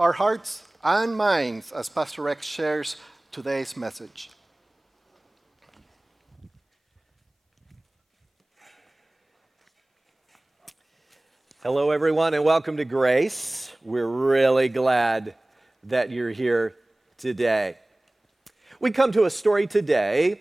our hearts and minds as Pastor Rex shares today's message. Hello, everyone, and welcome to Grace. We're really glad that you're here today. We come to a story today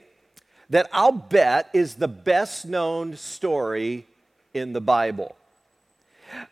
that I'll bet is the best known story in the Bible.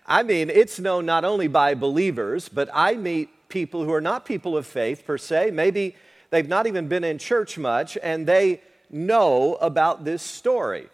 I mean, it's known not only by believers, but I meet people who are not people of faith per se. Maybe they've not even been in church much, and they know about this story.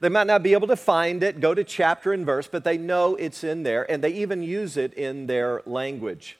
They might not be able to find it, go to chapter and verse, but they know it's in there, and they even use it in their language.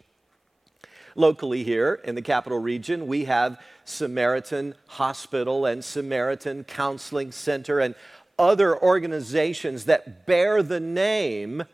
Locally, here in the capital region, we have Samaritan Hospital and Samaritan Counseling Center and other organizations that bear the name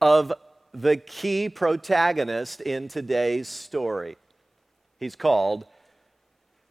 of the key protagonist in today's story. He's called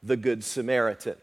the Good Samaritan.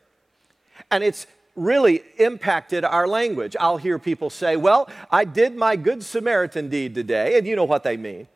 And it's really impacted our language. I'll hear people say, Well, I did my Good Samaritan deed today. And you know what they mean.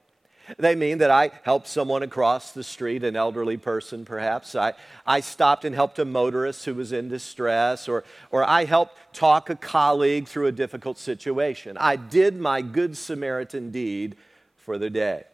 They mean that I helped someone across the street, an elderly person perhaps. I, I stopped and helped a motorist who was in distress, or, or I helped talk a colleague through a difficult situation. I did my Good Samaritan deed for the day.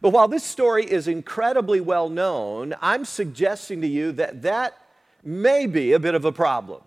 But while this story is incredibly well known, I'm suggesting to you that that may be a bit of a problem.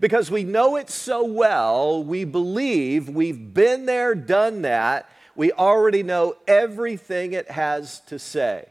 Because we know it so well, we believe we've been there, done that, we already know everything it has to say.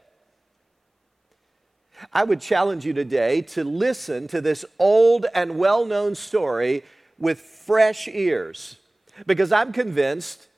I would challenge you today to listen to this old and well known story with fresh ears because I'm convinced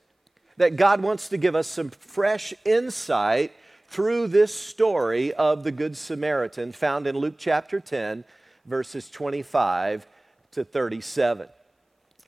that God wants to give us some fresh insight through this story of the Good Samaritan found in Luke chapter 10, verses 25 to 37.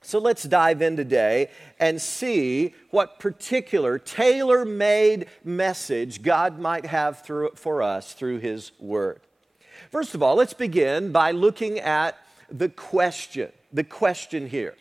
So let's dive in today and see what particular tailor made message God might have through, for us through His Word. First of all, let's begin by looking at the question, the question here.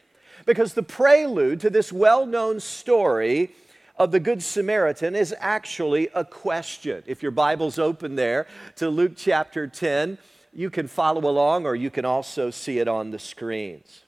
Because the prelude to this well known story of the Good Samaritan is actually a question. If your Bible's open there to Luke chapter 10, you can follow along or you can also see it on the screens.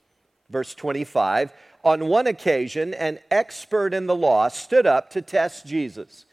Verse 25 On one occasion, an expert in the law stood up to test Jesus.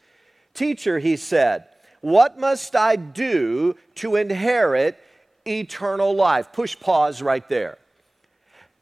Teacher, he said, what must I do to inherit eternal life? Push pause right there.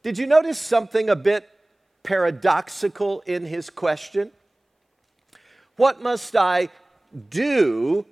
Did you notice something a bit paradoxical in his question? What must I do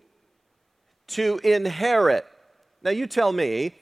to inherit? Now, you tell me,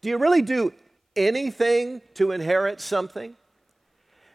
do you really do anything to inherit something?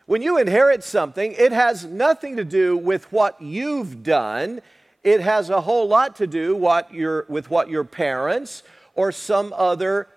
When you inherit something, it has nothing to do with what you've done. It has a whole lot to do what your, with what your parents or some other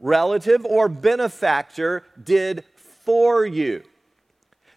relative or benefactor did for you.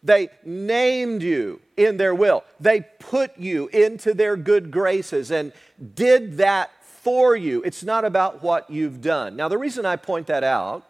They named you in their will. They put you into their good graces and did that for you. It's not about what you've done. Now, the reason I point that out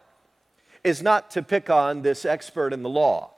is not to pick on this expert in the law.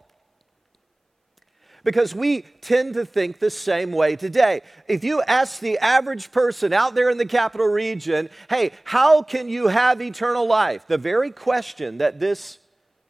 Because we tend to think the same way today. If you ask the average person out there in the capital region, hey, how can you have eternal life? The very question that this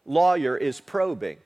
lawyer is probing.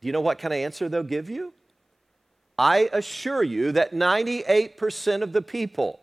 Do you know what kind of answer they'll give you? I assure you that 98% of the people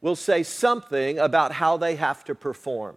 will say something about how they have to perform.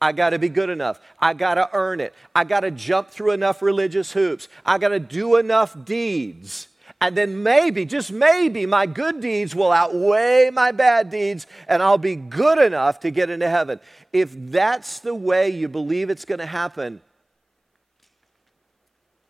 I got to be good enough. I got to earn it. I got to jump through enough religious hoops. I got to do enough deeds. And then maybe, just maybe, my good deeds will outweigh my bad deeds and I'll be good enough to get into heaven. If that's the way you believe it's going to happen,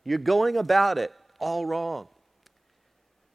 you're going about it all wrong.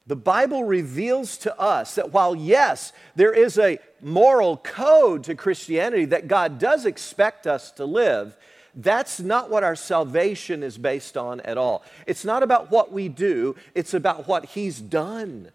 The Bible reveals to us that while, yes, there is a moral code to Christianity that God does expect us to live, that's not what our salvation is based on at all. It's not about what we do, it's about what He's done.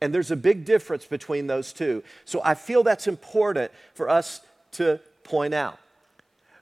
And there's a big difference between those two. So I feel that's important for us to point out.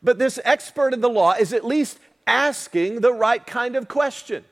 But this expert in the law is at least asking the right kind of question.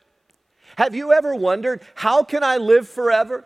Have you ever wondered, how can I live forever?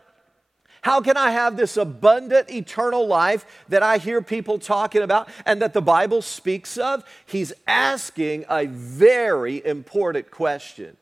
How can I have this abundant eternal life that I hear people talking about and that the Bible speaks of? He's asking a very important question.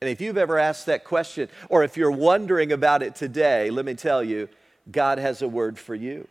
And if you've ever asked that question, or if you're wondering about it today, let me tell you, God has a word for you.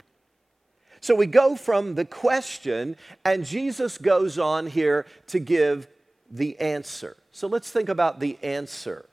So we go from the question, and Jesus goes on here to give the answer. So let's think about the answer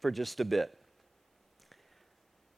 for just a bit.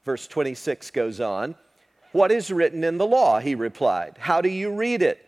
Verse 26 goes on What is written in the law? He replied. How do you read it?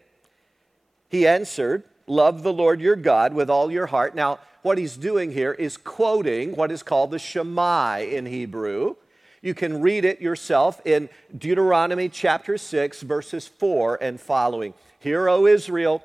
He answered, Love the Lord your God with all your heart. Now, what he's doing here is quoting what is called the Shema in Hebrew. You can read it yourself in Deuteronomy chapter 6, verses 4 and following. Hear, O Israel,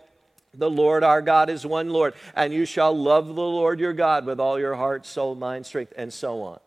the Lord our God is one Lord, and you shall love the Lord your God with all your heart, soul, mind, strength, and so on.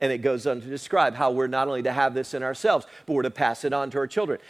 And it goes on to describe how we're not only to have this in ourselves, but we're to pass it on to our children.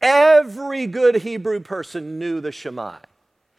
Every good Hebrew person knew the Shema.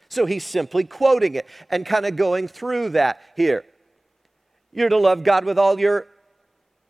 So he's simply quoting it and kind of going through that here. You're to love God with all your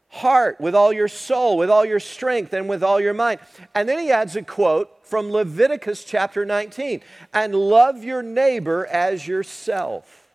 heart, with all your soul, with all your strength, and with all your mind. And then he adds a quote from Leviticus chapter 19 and love your neighbor as yourself.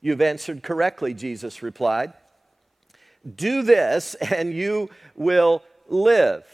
You've answered correctly, Jesus replied. Do this and you will live.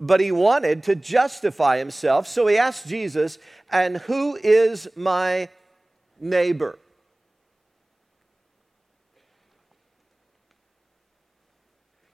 But he wanted to justify himself, so he asked Jesus, And who is my neighbor?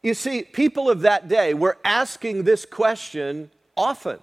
You see, people of that day were asking this question often.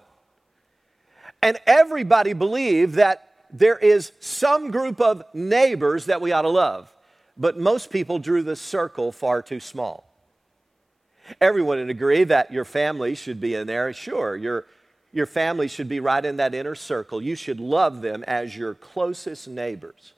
And everybody believed that there is some group of neighbors that we ought to love. But most people drew the circle far too small. Everyone would agree that your family should be in there. Sure, your, your family should be right in that inner circle. You should love them as your closest neighbors.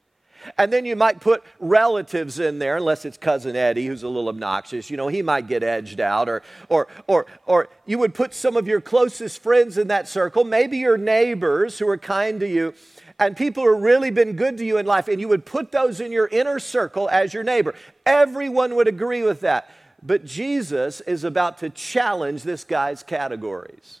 And then you might put relatives in there, unless it's cousin Eddie who's a little obnoxious. You know, he might get edged out. Or, or, or, or you would put some of your closest friends in that circle, maybe your neighbors who are kind to you, and people who have really been good to you in life, and you would put those in your inner circle as your neighbor. Everyone would agree with that. But Jesus is about to challenge this guy's categories.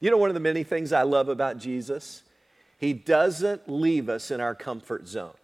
You know, one of the many things I love about Jesus? He doesn't leave us in our comfort zone.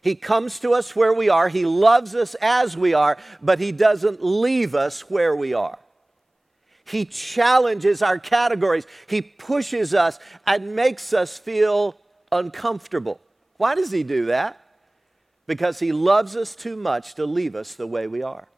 He comes to us where we are. He loves us as we are, but He doesn't leave us where we are. He challenges our categories. He pushes us and makes us feel uncomfortable. Why does He do that? Because He loves us too much to leave us the way we are.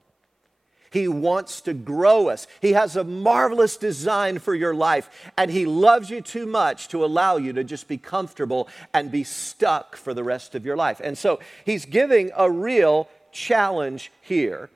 He wants to grow us. He has a marvelous design for your life, and He loves you too much to allow you to just be comfortable and be stuck for the rest of your life. And so He's giving a real challenge here,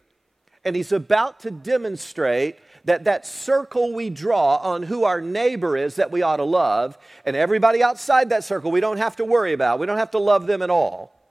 and He's about to demonstrate that that circle we draw on who our neighbor is that we ought to love, and everybody outside that circle we don't have to worry about. We don't have to love them at all.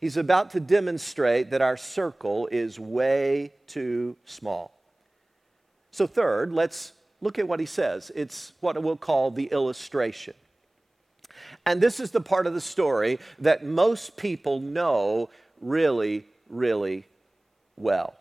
He's about to demonstrate that our circle is way too small. So, third, let's look at what he says. It's what we'll call the illustration. And this is the part of the story that most people know really, really well.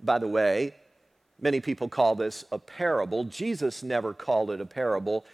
By the way, many people call this a parable. Jesus never called it a parable.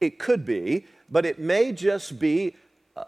It could be, but it may just be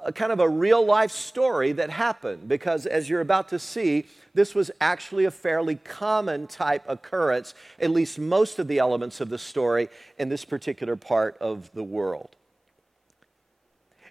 a kind of a real life story that happened because, as you're about to see, this was actually a fairly common type occurrence, at least most of the elements of the story in this particular part of the world.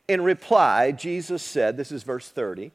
In reply, Jesus said, This is verse 30.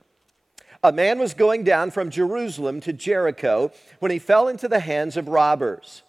A man was going down from Jerusalem to Jericho when he fell into the hands of robbers.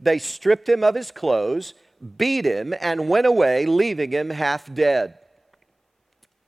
They stripped him of his clothes, beat him, and went away, leaving him half dead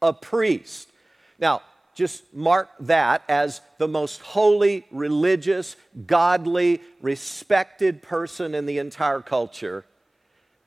a priest. Now, just mark that as the most holy, religious, godly, respected person in the entire culture.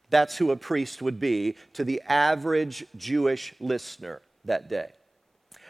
That's who a priest would be to the average Jewish listener that day.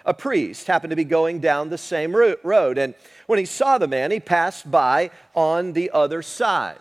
A priest happened to be going down the same road, and when he saw the man, he passed by on the other side.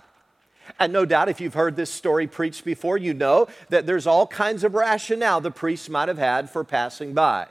And no doubt, if you've heard this story preached before, you know that there's all kinds of rationale the priest might have had for passing by.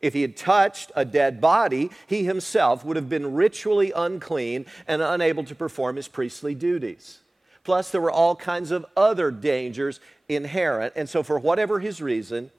If he had touched a dead body, he himself would have been ritually unclean and unable to perform his priestly duties. Plus, there were all kinds of other dangers inherent. And so, for whatever his reason,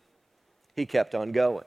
he kept on going.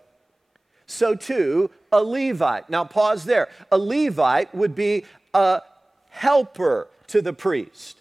So, too, a Levite. Now, pause there. A Levite would be a helper to the priest.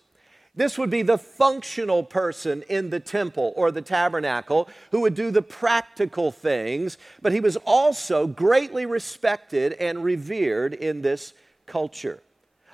This would be the functional person in the temple or the tabernacle who would do the practical things, but he was also greatly respected and revered in this culture.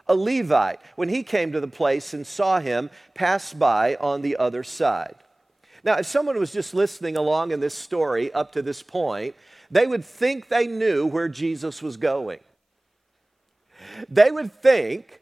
A Levite, when he came to the place and saw him, passed by on the other side. Now, if someone was just listening along in this story up to this point, they would think they knew where Jesus was going. They would think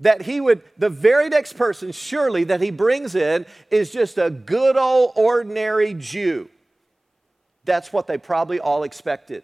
that he would, the very next person, surely, that he brings in is just a good old ordinary Jew. That's what they probably all expected.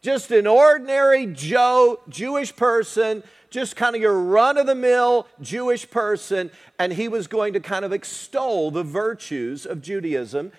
Just an ordinary Joe, Jewish person, just kind of your run of the mill Jewish person, and he was going to kind of extol the virtues of Judaism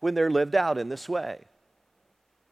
when they're lived out in this way.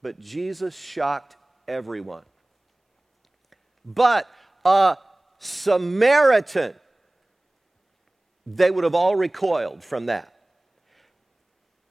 But Jesus shocked everyone. But a Samaritan, they would have all recoiled from that.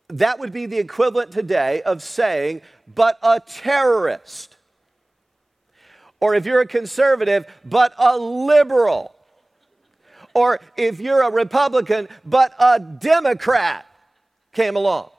That would be the equivalent today of saying, but a terrorist. Or if you're a conservative, but a liberal. Or if you're a Republican, but a Democrat came along.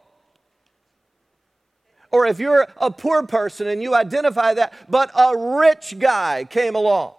Or if you're a poor person and you identify that, but a rich guy came along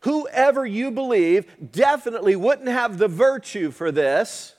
whoever you believe definitely wouldn't have the virtue for this.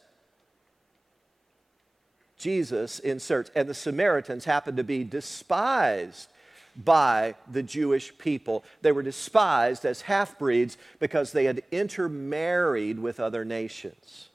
Jesus inserts, and the Samaritans happened to be despised by the Jewish people. They were despised as half breeds because they had intermarried with other nations.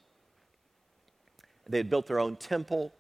They had built their own temple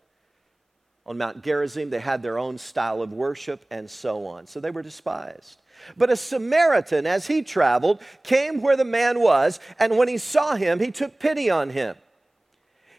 on Mount Gerizim, they had their own style of worship, and so on. So they were despised. But a Samaritan, as he traveled, came where the man was, and when he saw him, he took pity on him.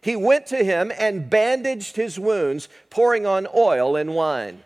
He went to him and bandaged his wounds, pouring on oil and wine.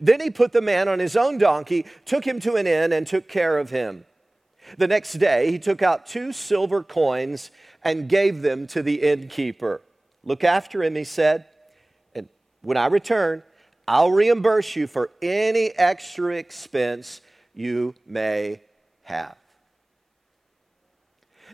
Then he put the man on his own donkey, took him to an inn, and took care of him. The next day, he took out two silver coins and gave them to the innkeeper. Look after him, he said, and when I return, I'll reimburse you for any extra expense you may have.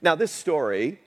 Now, this story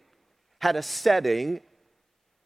had a setting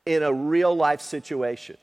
in a real life situation.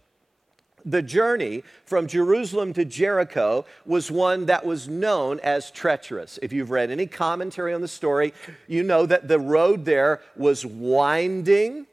The journey from Jerusalem to Jericho was one that was known as treacherous. If you've read any commentary on the story, you know that the road there was winding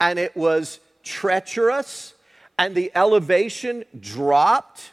and it was treacherous, and the elevation dropped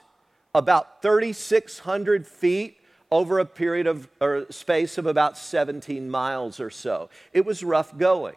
about 3,600 feet over a period of or space of about 17 miles or so. It was rough going.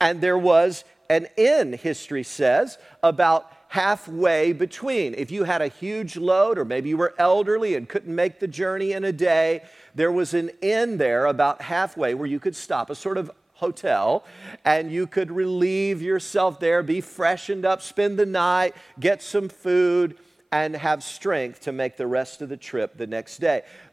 And there was an inn, history says, about halfway between. If you had a huge load, or maybe you were elderly and couldn't make the journey in a day, there was an inn there about halfway where you could stop, a sort of hotel, and you could relieve yourself there, be freshened up, spend the night, get some food and have strength to make the rest of the trip the next day.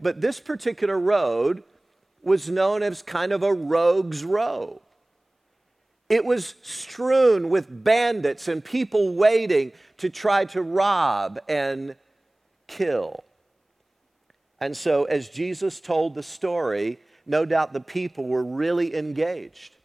But this particular road was known as kind of a rogue's row. It was strewn with bandits and people waiting to try to rob and kill. And so, as Jesus told the story, no doubt the people were really engaged.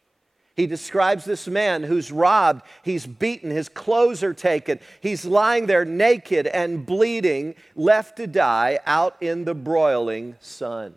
He describes this man who's robbed, he's beaten, his clothes are taken, he's lying there naked and bleeding, left to die out in the broiling sun.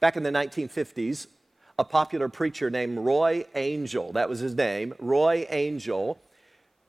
Back in the 1950s, a popular preacher named Roy Angell, that was his name, Roy Angell,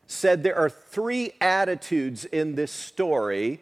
said there are three attitudes in this story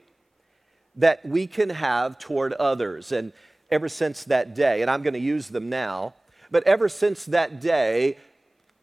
that we can have toward others. And ever since that day, and I'm going to use them now, but ever since that day,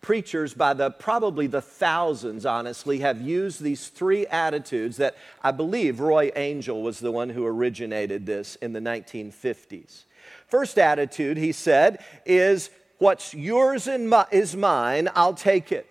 preachers by the probably the thousands, honestly, have used these three attitudes that I believe Roy Angell was the one who originated this in the 1950s. First attitude, he said, is what's yours is mine, I'll take it.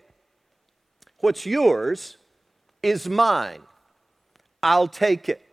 What's yours is mine, I'll take it.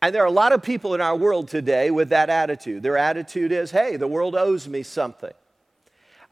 And there are a lot of people in our world today with that attitude. Their attitude is, hey, the world owes me something.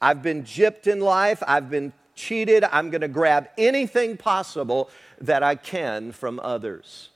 I've been gypped in life, I've been cheated, I'm going to grab anything possible that I can from others.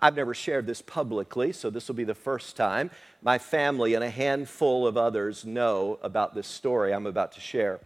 I've never shared this publicly, so this will be the first time. My family and a handful of others know about this story I'm about to share.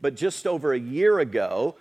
But just over a year ago,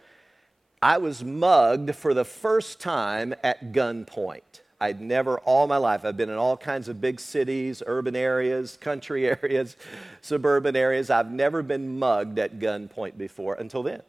I was mugged for the first time at gunpoint. I'd never, all my life, I've been in all kinds of big cities, urban areas, country areas, suburban areas. I've never been mugged at gunpoint before until then.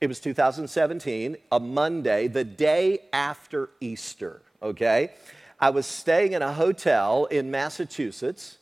It was 2017, a Monday, the day after Easter, okay? I was staying in a hotel in Massachusetts,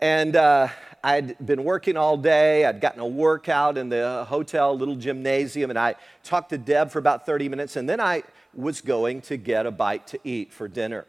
and uh, I'd been working all day. I'd gotten a workout in the hotel little gymnasium, and I talked to Deb for about 30 minutes, and then I was going to get a bite to eat for dinner.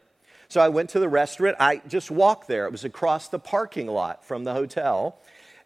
So I went to the restaurant. I just walked there. It was across the parking lot from the hotel.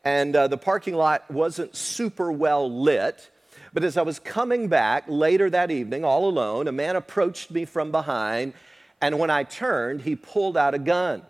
And uh, the parking lot wasn't super well lit. But as I was coming back later that evening, all alone, a man approached me from behind. And when I turned, he pulled out a gun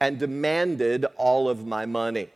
and demanded all of my money.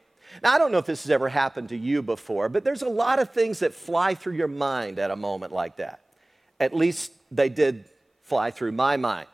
Now, I don't know if this has ever happened to you before, but there's a lot of things that fly through your mind at a moment like that. At least they did fly through my mind.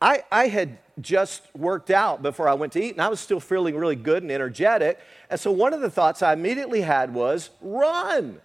I, I had just worked out before I went to eat, and I was still feeling really good and energetic. And so one of the thoughts I immediately had was run.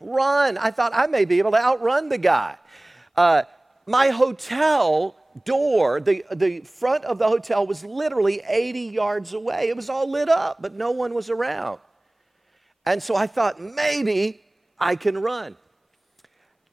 Run. I thought I may be able to outrun the guy. Uh, my hotel door, the, the front of the hotel was literally 80 yards away. It was all lit up, but no one was around. And so I thought, maybe I can run.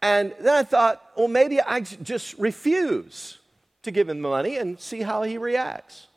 And then I thought, well, maybe I just refuse to give him the money and see how he reacts.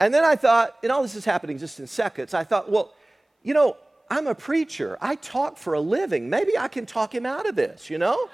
And then I thought, and all this is happening just in seconds, I thought, well, you know, I'm a preacher. I talk for a living. Maybe I can talk him out of this, you know?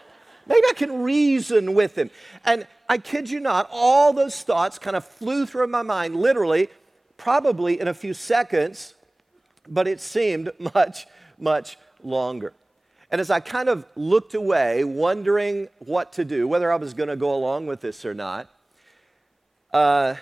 Maybe I can reason with him. And I kid you not, all those thoughts kind of flew through my mind, literally, probably in a few seconds, but it seemed much, much longer. And as I kind of looked away, wondering what to do, whether I was going to go along with this or not, uh,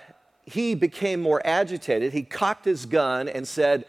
he became more agitated. He cocked his gun and said,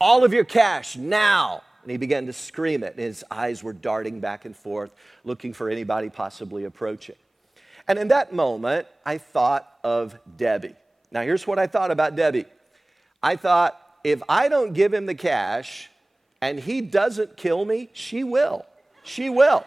All of your cash now. And he began to scream it. And his eyes were darting back and forth, looking for anybody possibly approaching. And in that moment, I thought of Debbie. Now, here's what I thought about Debbie I thought, if I don't give him the cash, and he doesn't kill me, she will. She will.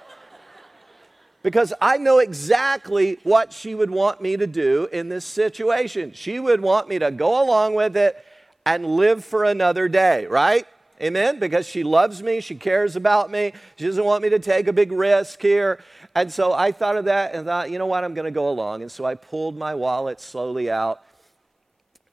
Because I know exactly what she would want me to do in this situation. She would want me to go along with it and live for another day, right? Amen? Because she loves me, she cares about me, she doesn't want me to take a big risk here. And so I thought of that and thought, you know what, I'm going to go along. And so I pulled my wallet slowly out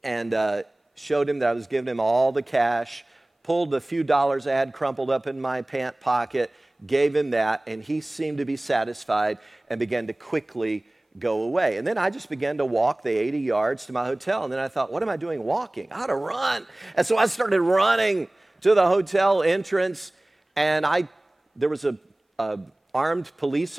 and uh, showed him that I was giving him all the cash pulled the few dollars I had crumpled up in my pant pocket, gave him that, and he seemed to be satisfied and began to quickly go away. And then I just began to walk the 80 yards to my hotel. And then I thought, what am I doing walking? I ought to run. And so I started running to the hotel entrance, and I there was a, a armed police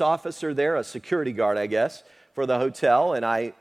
officer there, a security guard, I guess, for the hotel, and I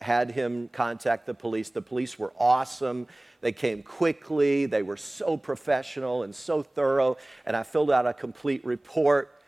had him contact the police. The police were awesome. They came quickly, they were so professional and so thorough, and I filled out a complete report.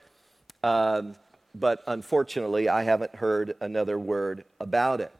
Um, but unfortunately, I haven't heard another word about it.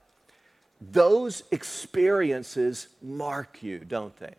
Those experiences mark you, don't they?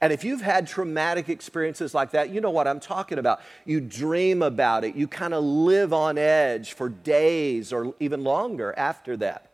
And if you've had traumatic experiences like that, you know what I'm talking about. You dream about it, you kind of live on edge for days or even longer after that.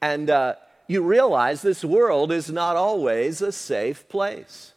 And uh, you realize this world is not always a safe place.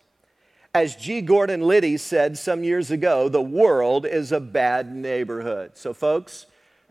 As G. Gordon Liddy said some years ago, the world is a bad neighborhood. So, folks,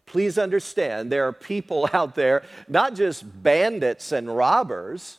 please understand there are people out there, not just bandits and robbers,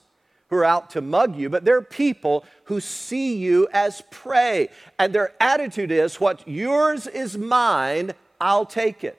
who are out to mug you, but there are people who see you as prey. And their attitude is, What yours is mine, I'll take it.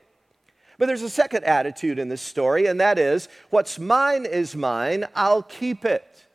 But there's a second attitude in this story, and that is, What's mine is mine, I'll keep it.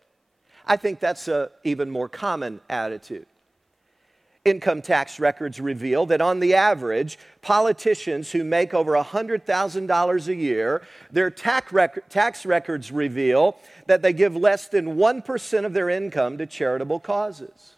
I think that's an even more common attitude. Income tax records reveal that on the average, politicians who make over $100,000 a year, their tax, rec- tax records reveal that they give less than 1% of their income to charitable causes.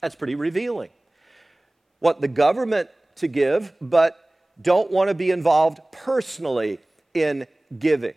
That's pretty revealing. What the government to give, but don't want to be involved personally in giving.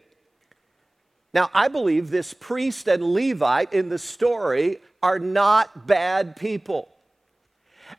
Now, I believe this priest and Levite in the story are not bad people.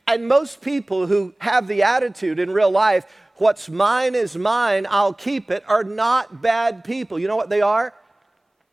And most people who have the attitude in real life, what's mine is mine, I'll keep it, are not bad people. You know what they are?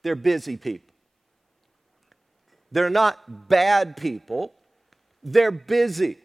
They're busy people. They're not bad people, they're busy.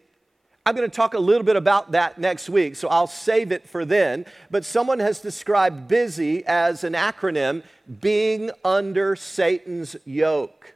I'm going to talk a little bit about that next week, so I'll save it for then. But someone has described busy as an acronym being under Satan's yoke.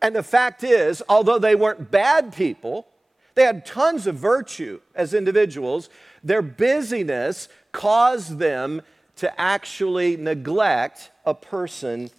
And the fact is, although they weren't bad people, they had tons of virtue as individuals, their busyness caused them to actually neglect a person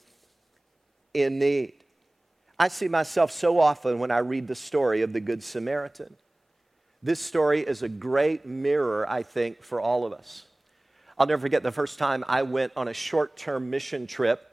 in need. I see myself so often when I read the story of the Good Samaritan. This story is a great mirror, I think, for all of us. I'll never forget the first time I went on a short term mission trip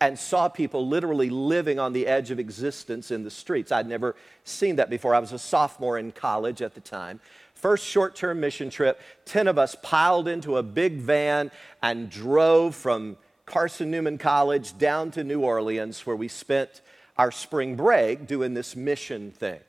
and saw people literally living on the edge of existence in the streets. I'd never seen that before. I was a sophomore in college at the time. First short term mission trip, 10 of us piled into a big van and drove from Carson Newman College down to New Orleans, where we spent our spring break doing this mission thing.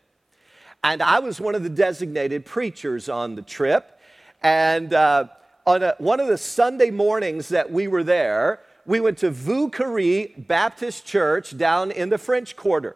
And I was one of the designated preachers on the trip. And uh, on a, one of the Sunday mornings that we were there, we went to Carre Baptist Church down in the French Quarter.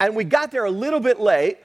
And we got there a little bit late,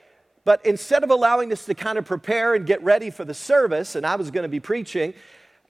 but instead of allowing us to kind of prepare and get ready for the service, and I was going to be preaching,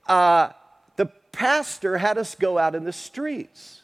uh, the pastor had us go out in the streets.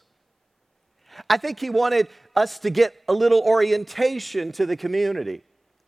I think he wanted us to get a little orientation to the community.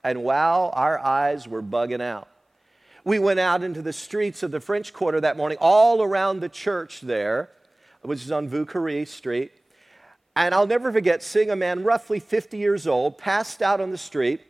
And wow, our eyes were bugging out. We went out into the streets of the French Quarter that morning, all around the church there which is on Vieux Carre Street. And I'll never forget seeing a man roughly 50 years old passed out on the street,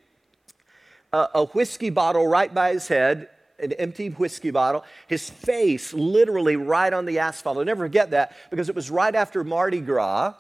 a, a whiskey bottle right by his head, an empty whiskey bottle, his face literally right on the asphalt. I'll never forget that because it was right after Mardi Gras,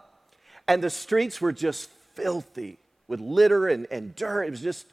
and the streets were just filthy with litter and, and dirt. It was just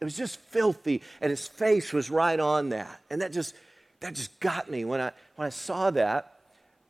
it was just filthy, and his face was right on that. And that just that just got me when I when I saw that.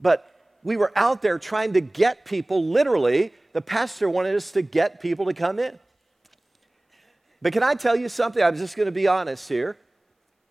But we were out there trying to get people, literally, the pastor wanted us to get people to come in. But can I tell you something? I'm just going to be honest here.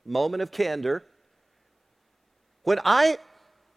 Moment of candor. When I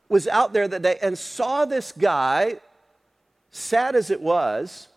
was out there that day and saw this guy, sad as it was,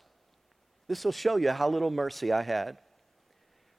this will show you how little mercy I had.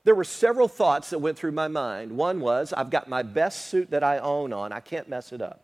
There were several thoughts that went through my mind. One was, I've got my best suit that I own on, I can't mess it up.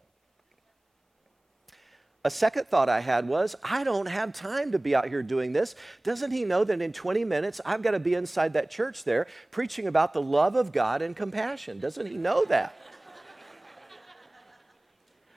A second thought I had was, I don't have time to be out here doing this. Doesn't he know that in 20 minutes I've got to be inside that church there preaching about the love of God and compassion? Doesn't he know that?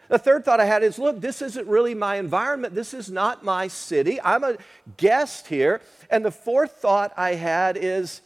The third thought I had is look, this isn't really my environment. This is not my city. I'm a guest here. And the fourth thought I had is,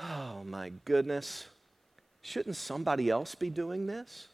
oh my goodness, shouldn't somebody else be doing this?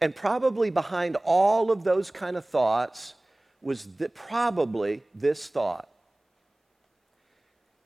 And probably behind all of those kind of thoughts was th- probably this thought.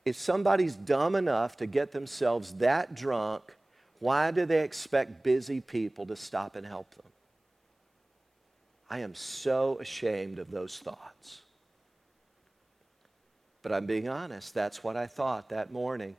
If somebody's dumb enough to get themselves that drunk, why do they expect busy people to stop and help them? I am so ashamed of those thoughts. But I'm being honest, that's what I thought that morning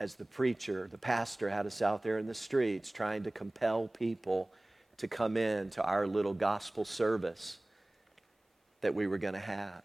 as the preacher, the pastor had us out there in the streets trying to compel people to come in to our little gospel service that we were going to have.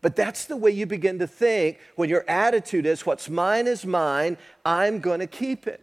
But that's the way you begin to think when your attitude is what's mine is mine, I'm going to keep it.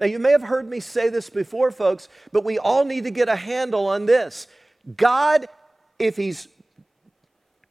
Now, you may have heard me say this before, folks, but we all need to get a handle on this. God, if He's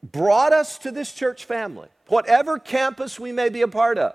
brought us to this church family, whatever campus we may be a part of,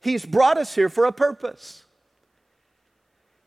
He's brought us here for a purpose.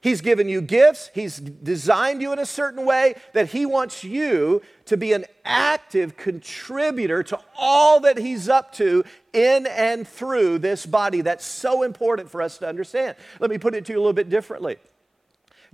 He's given you gifts. He's designed you in a certain way that He wants you to be an active contributor to all that He's up to in and through this body. That's so important for us to understand. Let me put it to you a little bit differently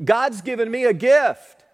God's given me a gift,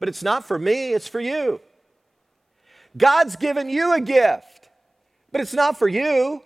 but it's not for me, it's for you. God's given you a gift, but it's not for you,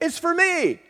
it's for me.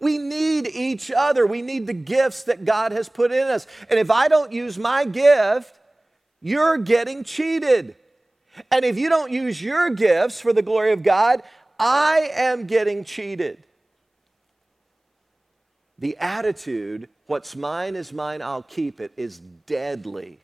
We need each other. We need the gifts that God has put in us. And if I don't use my gift, you're getting cheated. And if you don't use your gifts for the glory of God, I am getting cheated. The attitude, what's mine is mine, I'll keep it, is deadly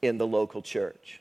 in the local church.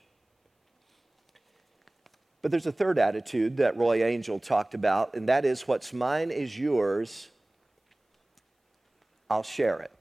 But there's a third attitude that Roy Angell talked about, and that is what's mine is yours, I'll share it.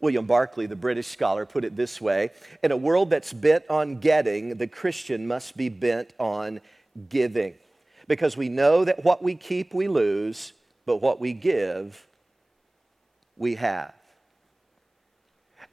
William Barclay, the British scholar, put it this way In a world that's bent on getting, the Christian must be bent on giving. Because we know that what we keep, we lose, but what we give, we have.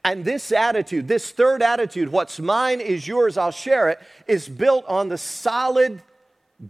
And this attitude, this third attitude, what's mine is yours, I'll share it, is built on the solid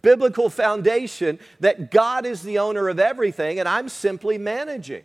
biblical foundation that God is the owner of everything and I'm simply managing.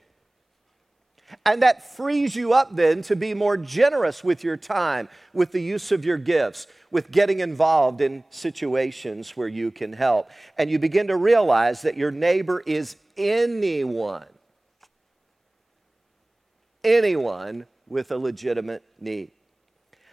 And that frees you up then to be more generous with your time, with the use of your gifts, with getting involved in situations where you can help. And you begin to realize that your neighbor is anyone, anyone with a legitimate need.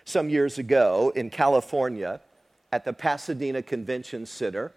Some years ago in California, at the Pasadena Convention Center,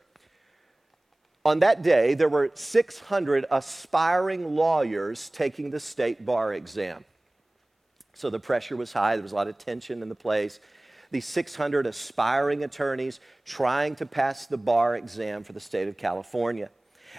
on that day, there were 600 aspiring lawyers taking the state bar exam. So the pressure was high, there was a lot of tension in the place. These 600 aspiring attorneys trying to pass the bar exam for the state of California.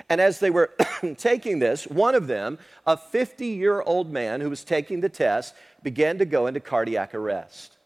And as they were taking this, one of them, a 50 year old man who was taking the test, began to go into cardiac arrest.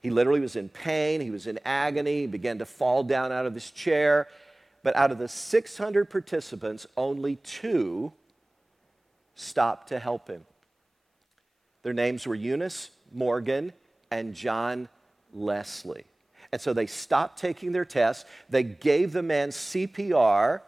He literally was in pain, he was in agony, he began to fall down out of his chair. But out of the 600 participants, only two stopped to help him. Their names were Eunice Morgan and John Leslie. And so they stopped taking their tests. They gave the man CPR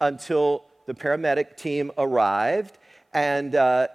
until the paramedic team arrived, and uh,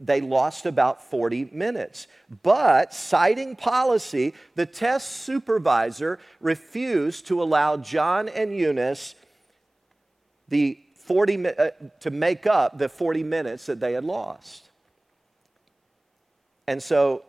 they lost about 40 minutes. But, citing policy, the test supervisor refused to allow John and Eunice the 40, uh, to make up the 40 minutes that they had lost. And so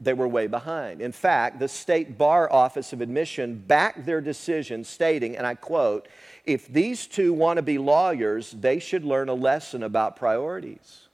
they were way behind. In fact, the State Bar Office of Admission backed their decision, stating, and I quote, if these two want to be lawyers, they should learn a lesson about priorities.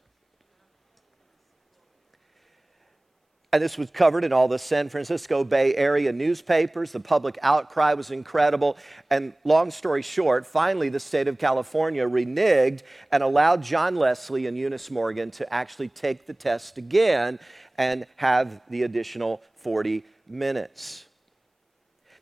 And this was covered in all the San Francisco Bay Area newspapers. The public outcry was incredible. And long story short, finally, the state of California reneged and allowed John Leslie and Eunice Morgan to actually take the test again and have the additional 40 minutes.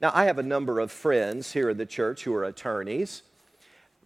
Now, I have a number of friends here in the church who are attorneys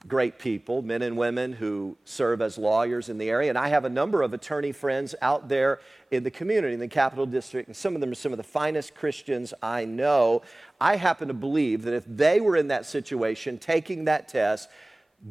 great people, men and women who serve as lawyers in the area. And I have a number of attorney friends out there in the community, in the Capital District, and some of them are some of the finest Christians I know. I happen to believe that if they were in that situation, taking that test,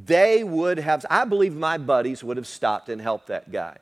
they would have, I believe my buddies would have stopped and helped that guy.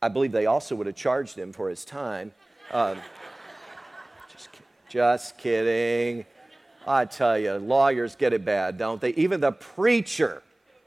I believe they also would have charged him for his time. Um, just, kidding. I tell you, lawyers get it bad, don't they? Even the preacher,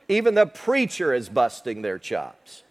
even the preacher is busting their chops.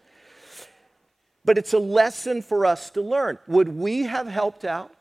But it's a lesson for us to learn. Would we have helped out?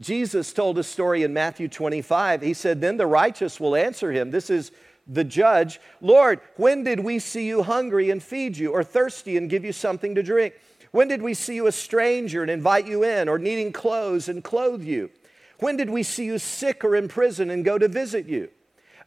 Jesus told a story in Matthew 25. He said, Then the righteous will answer him. This is the judge Lord, when did we see you hungry and feed you, or thirsty and give you something to drink? When did we see you a stranger and invite you in, or needing clothes and clothe you? When did we see you sick or in prison and go to visit you?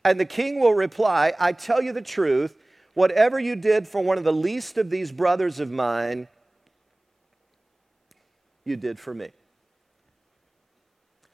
And the king will reply, I tell you the truth, whatever you did for one of the least of these brothers of mine, you did for me.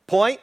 Point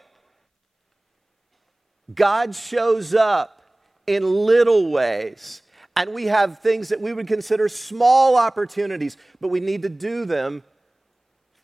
God shows up in little ways. And we have things that we would consider small opportunities, but we need to do them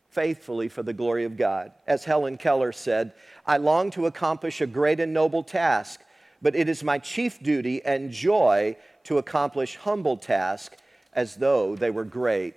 faithfully for the glory of God. As Helen Keller said, I long to accomplish a great and noble task, but it is my chief duty and joy to accomplish humble tasks as though they were great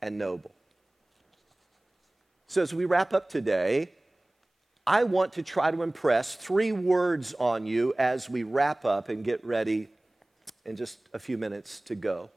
and noble. So, as we wrap up today, I want to try to impress three words on you as we wrap up and get ready in just a few minutes to go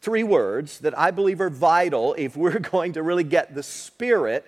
three words that I believe are vital if we're going to really get the spirit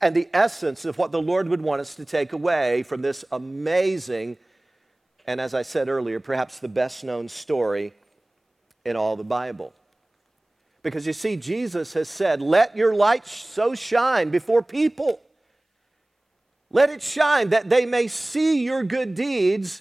and the essence of what the Lord would want us to take away from this amazing, and as I said earlier, perhaps the best known story in all the Bible. Because you see, Jesus has said, Let your light so shine before people. Let it shine that they may see your good deeds.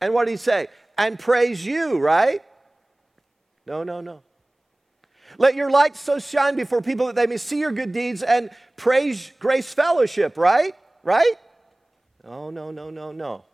And what did he say? And praise you, right? No, no, no. Let your light so shine before people that they may see your good deeds and praise Grace Fellowship, right? Right? No, no, no, no, no.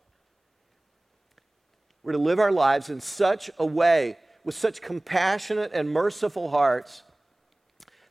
We're to live our lives in such a way, with such compassionate and merciful hearts,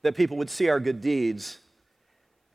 that people would see our good deeds,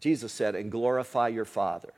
Jesus said, and glorify your Father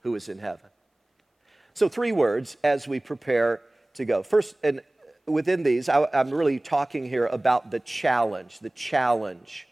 who is in heaven. So, three words as we prepare to go. First, and within these, I, I'm really talking here about the challenge, the challenge.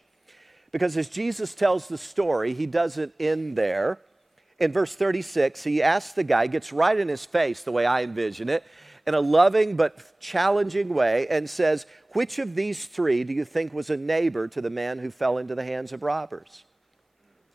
Because as Jesus tells the story, he doesn't end there. In verse 36, he asks the guy, gets right in his face, the way I envision it, in a loving but challenging way, and says, Which of these three do you think was a neighbor to the man who fell into the hands of robbers?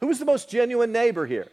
Who was the most genuine neighbor here?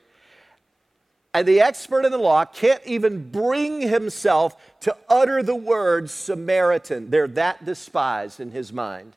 And the expert in the law can't even bring himself to utter the word Samaritan. They're that despised in his mind.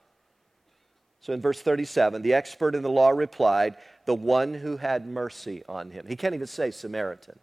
So in verse 37, the expert in the law replied, The one who had mercy on him. He can't even say Samaritan.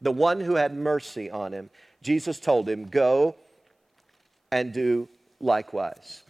The one who had mercy on him. Jesus told him, Go and do likewise.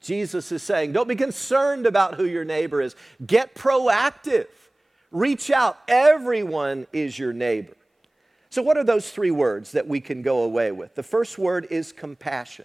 Jesus is saying, Don't be concerned about who your neighbor is, get proactive. Reach out. Everyone is your neighbor. So, what are those three words that we can go away with? The first word is compassion.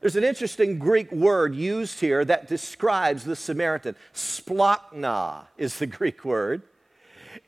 There's an interesting Greek word used here that describes the Samaritan. Splanchna is the Greek word.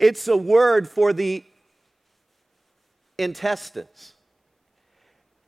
It's a word for the intestines.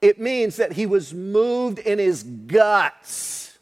It means that he was moved in his guts,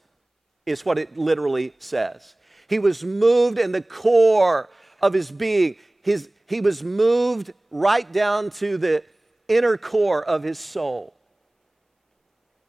is what it literally says. He was moved in the core of his being. His, he was moved right down to the inner core of his soul.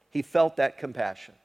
He felt that compassion.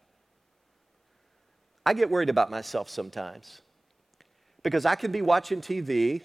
I get worried about myself sometimes because I can be watching TV,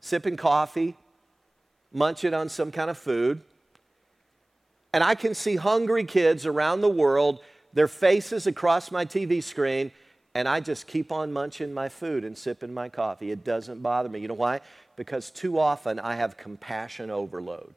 sipping coffee, munching on some kind of food, and I can see hungry kids around the world, their faces across my TV screen, and I just keep on munching my food and sipping my coffee. It doesn't bother me. You know why? Because too often I have compassion overload.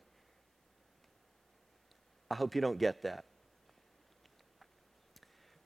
I hope you don't get that.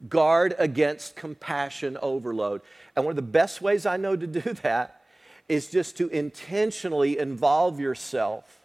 Guard against compassion overload. And one of the best ways I know to do that is just to intentionally involve yourself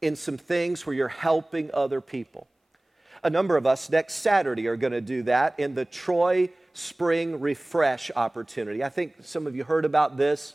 in some things where you're helping other people. A number of us next Saturday are going to do that in the Troy Spring Refresh opportunity. I think some of you heard about this.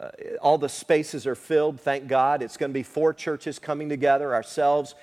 Uh, all the spaces are filled, thank God. It's going to be four churches coming together ourselves,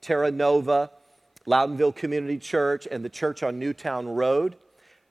Terra Nova, Loudonville Community Church, and the church on Newtown Road.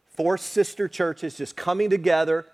Four sister churches just coming together.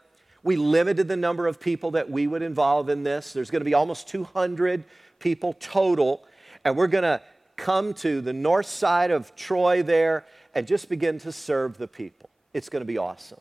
We limited the number of people that we would involve in this. There's going to be almost 200 people total, and we're going to come to the north side of Troy there and just begin to serve the people. It's going to be awesome.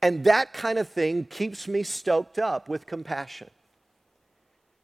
And that kind of thing keeps me stoked up with compassion.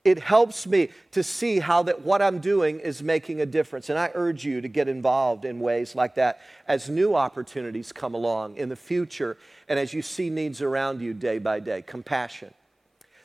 It helps me to see how that what I'm doing is making a difference. And I urge you to get involved in ways like that as new opportunities come along in the future and as you see needs around you day by day. Compassion.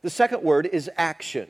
The second word is action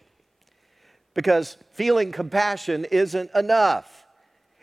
because feeling compassion isn't enough.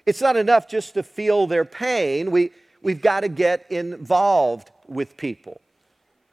It's not enough just to feel their pain. We, we've got to get involved with people.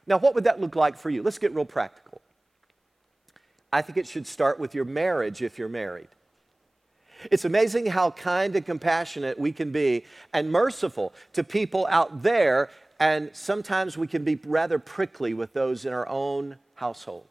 Now, what would that look like for you? Let's get real practical. I think it should start with your marriage if you're married. It's amazing how kind and compassionate we can be and merciful to people out there, and sometimes we can be rather prickly with those in our own household.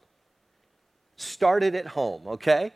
Start it at home, okay?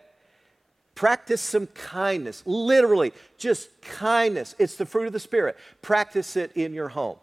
Practice some kindness, literally, just kindness. It's the fruit of the Spirit. Practice it in your home.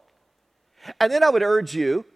And then I would urge you,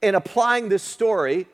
in applying this story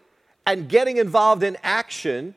and getting involved in action,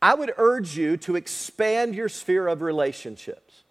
I would urge you to expand your sphere of relationships.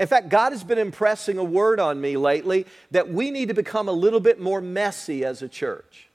In fact, God has been impressing a word on me lately that we need to become a little bit more messy as a church.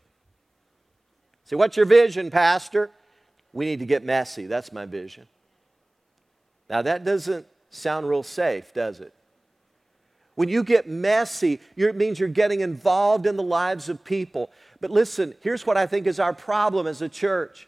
See, what's your vision, Pastor? We need to get messy. That's my vision. Now, that doesn't sound real safe, does it? When you get messy, it means you're getting involved in the lives of people. But listen, here's what I think is our problem as a church.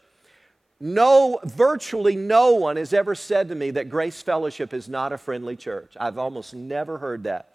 No, virtually no one has ever said to me that Grace Fellowship is not a friendly church. I've almost never heard that.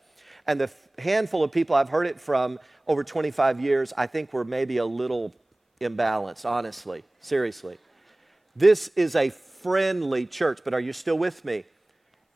And the handful of people I've heard it from over 25 years, I think we're maybe a little imbalanced, honestly, seriously. This is a friendly church, but are you still with me?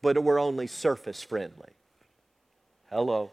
But we're only surface friendly. Hello.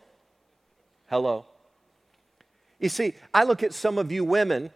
Hello. You see, I look at some of you women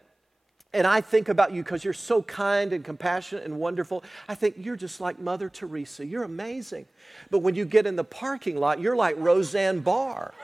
and I think about you because you're so kind and compassionate and wonderful. I think you're just like Mother Teresa. You're amazing. But when you get in the parking lot, you're like Roseanne Barr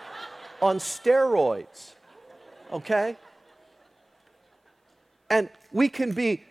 on steroids. Okay? And we can be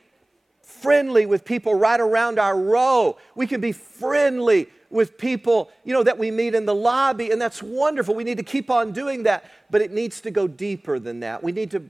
friendly with people right around our row. We can be friendly with people, you know, that we meet in the lobby, and that's wonderful. We need to keep on doing that, but it needs to go deeper than that. We need to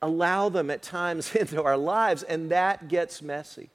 allow them at times into our lives, and that gets messy.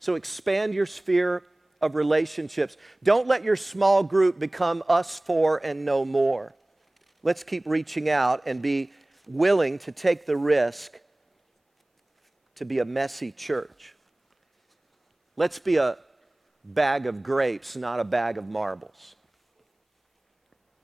So expand your sphere of relationships. Don't let your small group become us four and no more. Let's keep reaching out and be willing to take the risk to be a messy church. Let's be a bag of grapes, not a bag of marbles.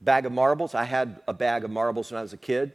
Bag of marbles, I had a bag of marbles when I was a kid.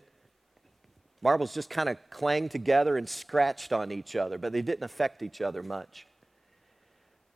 Marbles just kind of clanged together and scratched on each other, but they didn't affect each other much.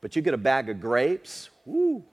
But you get a bag of grapes, whoo,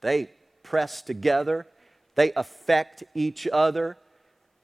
they press together, they affect each other.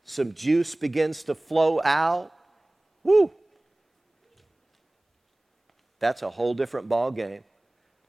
Some juice begins to flow out. Woo! That's a whole different ball game.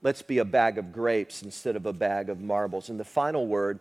Let's be a bag of grapes instead of a bag of marbles. And the final word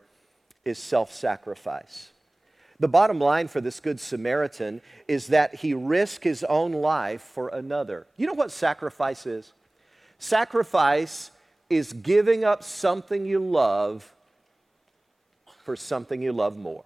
is self sacrifice. The bottom line for this Good Samaritan is that he risked his own life for another. You know what sacrifice is? Sacrifice is giving up something you love for something you love more.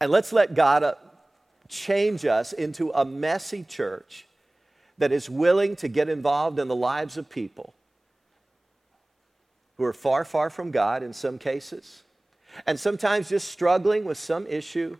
And let's let God uh, change us into a messy church that is willing to get involved in the lives of people who are far, far from God in some cases, and sometimes just struggling with some issue.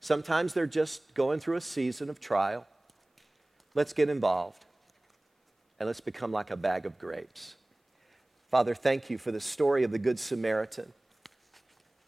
Sometimes they're just going through a season of trial. Let's get involved and let's become like a bag of grapes. Father, thank you for the story of the Good Samaritan.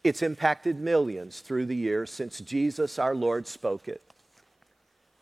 It's impacted millions through the years since Jesus our Lord spoke it.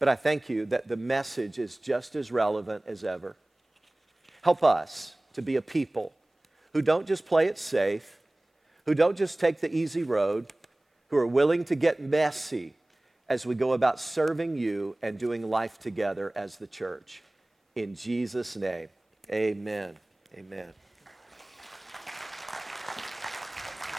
But I thank you that the message is just as relevant as ever. Help us to be a people who don't just play it safe, who don't just take the easy road, who are willing to get messy as we go about serving you and doing life together as the church. In Jesus' name, amen. Amen.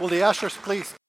Will the ushers please